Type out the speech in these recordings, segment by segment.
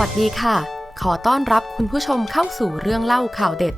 วัสดีค่ะ ขอต้อนรับคุณผู้ชมเข้าสู่เรื่องเล่าข่าวเด็ด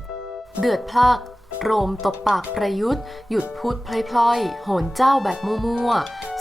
เดือดพลากโรมตบปากประยุทธ์ หยุดพูดพลอยๆ โหนเจ้าแบบมั่ว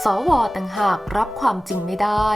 สวต่างหากรับความจริงไม่ได้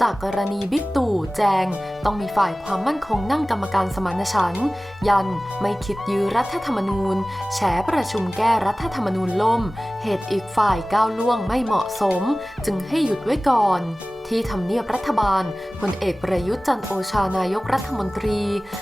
จากกรณีบิ๊กตู่แจง ต้องมีฝ่ายความมั่นคงนั่งกรรมการสมานฉันท์ยันไม่คิดยื้อรัฐธรรมนูญ แฉประชุมแก้รัฐธรรมนูญล่ม เหตุอีกฝ่ายก้าวล่วงไม่เหมาะสม จึงให้หยุดไว้ก่อนที่ทำเนียบรัฐบาลพลเอกประยุทธ์จันโอชานายกรัฐมนตรี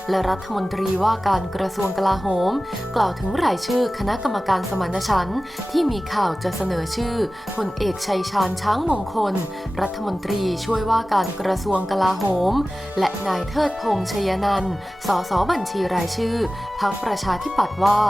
และรัฐมนตรีว่าการกระทรวงกลาโหม กล่าวถึงรายชื่อคณะกรรมการสมานฉันท์ที่มีข่าวจะเสนอชื่อพลเอกชัยชาญช้างมงคล รัฐมนตรีช่วยว่าการกระทรวงกลาโหม และนายเทิดพงษ์ชยนันท์สสบัญชีรายชื่อพรรคประชาธิปัตย์ว่า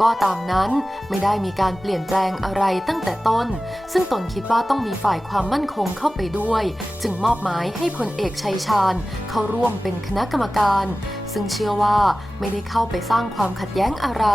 ก็ตามนั้นไม่ได้มีการเปลี่ยนแปลงอะไรตั้งแต่ต้น ซึ่งตนคิดว่าต้องมีฝ่ายความมั่นคงเข้าไปด้วย จึงมอบหมายให้พลเอกชัยชาญเข้าร่วมเป็นคณะกรรมการ ซึ่งเชื่อว่าไม่ได้เข้าไปสร้างความขัดแย้งอะไร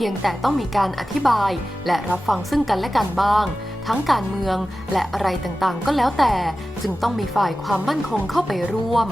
เพียงแต่ต้องมีการอธิบาย และรับฟังซึ่งกันและกันบ้าง ทั้งการเมืองและอะไรต่างๆ ก็แล้วแต่ จึงต้องมีฝ่ายความมั่นคงเข้าไปร่วม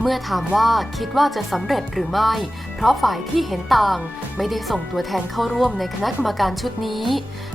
เมื่อถามว่าคิดว่าจะสำเร็จหรือไม่ เพราะฝ่ายที่เห็นต่าง ไม่ได้ส่งตัวแทนเข้าร่วมในคณะกรรมการชุดนี้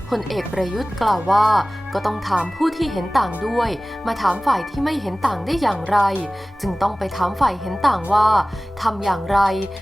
พลเอกประยุทธ์กล่าวว่า ก็ต้องถามผู้ที่เห็นต่างด้วย มาถามฝ่ายที่ไม่เห็นต่างได้อย่างไร จึงต้องไปถามฝ่ายเห็นต่างว่าทำอย่างไร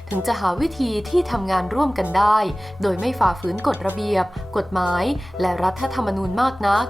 ถึงจะหาวิธีที่ทำงานร่วมกันได้ โดยไม่ฝ่าฝืนกฎระเบียบ กฎหมาย และรัฐธรรมนูญมากนัก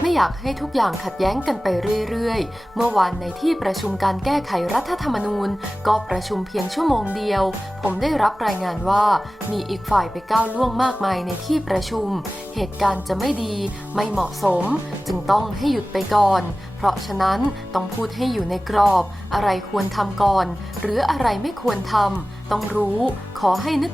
ไม่อยากให้ทุกอย่างขัดแย้งกันไปเรื่อยๆ เมื่อวานในที่ประชุมการแก้ไขรัฐธรรมนูญ ก็ประชุมเพียงชั่วโมงเดียว ผมได้รับรายงานว่ามีอีกฝ่ายไปก้าวล่วงมากมายในที่ประชุม เหตุการณ์จะไม่ดี ไม่เหมาะสม จึงต้องให้หยุดไปก่อน เพราะฉะนั้นต้องพูดให้อยู่ในกรอบ อะไรควรทำก่อน หรืออะไรไม่ควรทำต้องรู้ ขอให้นึก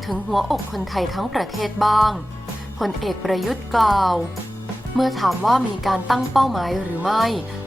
ถึงหัวอกคนไทยทั้งประเทศบ้างพลเอกประยุทธ์กล่าว เมื่อถามว่ามีการตั้งเป้าหมายหรือไม่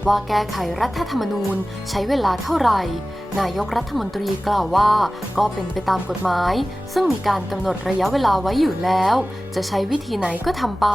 ว่าแก้ไขรัฐธรรมนูญใช้เวลาเท่าไหร่ นายกรัฐมนตรีกล่าวว่า ก็เป็นไปตามกฎหมาย ซึ่งมีการกำหนดระยะเวลาไว้อยู่แล้ว จะใช้วิธีไหนก็ทำไป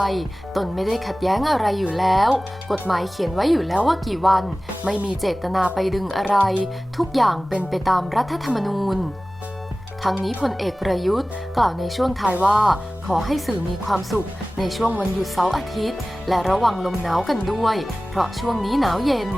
ตนไม่ได้ขัดแย้งอะไรอยู่แล้ว กฎหมายเขียนไว้อยู่แล้วว่ากี่วัน ไม่มีเจตนาไปดึงอะไร ทุกอย่างเป็นไปตามรัฐธรรมนูญ ทั้งนี้พลเอกประยุทธ์ กล่าวในช่วงท้ายว่า ขอให้สื่อมีความสุข ในช่วงวันหยุดเสาร์อาทิตย์ และระวังลมหนาวกันด้วย เพราะช่วงนี้หนาวเย็น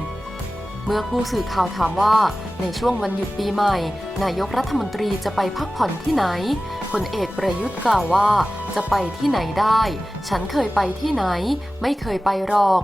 เมื่อผู้สื่อข่าวถามว่า ในช่วงวันหยุดปีใหม่ นายกรัฐมนตรีจะไปพักผ่อนที่ไหนพลเอกประยุทธ์กล่าวว่า จะไปที่ไหนได้ ฉันเคยไปที่ไหน ไม่เคยไปหรอก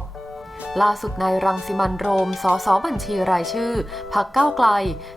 ล่าสุดนายรังสิมันโรม สสบัญชีรายชื่อ พักก้าวไกล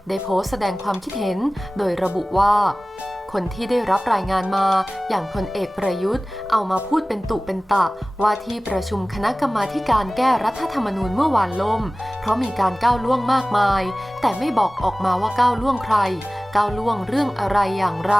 ได้โพสต์แสดงความคิดเห็น โดยระบุว่า คนที่ได้รับรายงานมา อย่างพลเอกประยุทธ์ เอามาพูดเป็นตุเป็นตะ ว่าที่ประชุมคณะกรรมาการแก้รัฐธรรมนูญเมื่อวานล่ม เพราะมีการก้าวล่วงมากมาย แต่ไม่บอกออกมาว่าก้าวล่วงใคร ก้าวล่วงเรื่องอะไรอย่างไร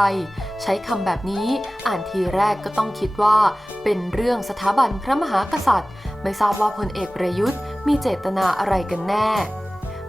ใช้คำแบบนี้อ่านทีแรกก็ต้องคิดว่า เป็นเรื่องสถาบันพระมหากษัตริย์ ไม่ทราบว่าพลเอกประยุทธ์มีเจตนาอะไรกันแน่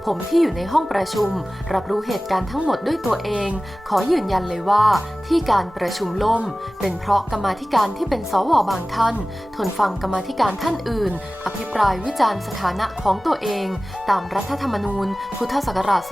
ผมที่อยู่ในห้องประชุม รับรู้เหตุการณ์ทั้งหมดด้วยตัวเอง ขอยืนยันเลยว่าที่การประชุมล่ม เป็นเพราะกรรมาธิการที่เป็นสวบางท่าน ทนฟังกรรมาธิการท่านอื่น อภิปรายวิจารณ์สถานะของตัวเอง ตามรัฐธรรมนูญ พุทธศักราช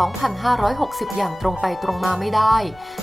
2560 อย่างตรงไปตรงมาไม่ได้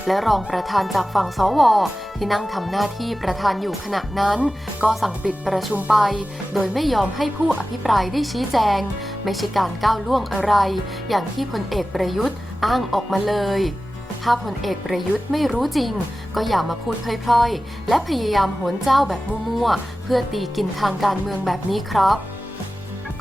และรองประธานจากฝั่งสวที่นั่งทำหน้าที่ประธานอยู่ขณะนั้น ก็สั่งปิดประชุมไป โดยไม่ยอมให้ผู้อภิปรายได้ชี้แจง ไม่ใช่การก้าวล่วงอะไร อย่างที่พลเอกประยุทธ์อ้างออกมาเลยถ้าพลเอกประยุทธ์ไม่รู้จริง ก็อย่ามาพูดพล่อยๆ และพยายามโหนเจ้าแบบมั่วๆ เพื่อตีกินทางการเมืองแบบนี้ครับ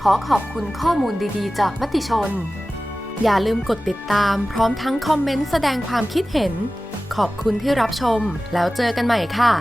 ขอขอบคุณข้อมูลดีๆ จากมติชน อย่าลืมกดติดตามพร้อมทั้งคอมเมนต์แสดงความคิดเห็น ขอบคุณที่รับชม แล้วเจอกันใหม่ค่ะ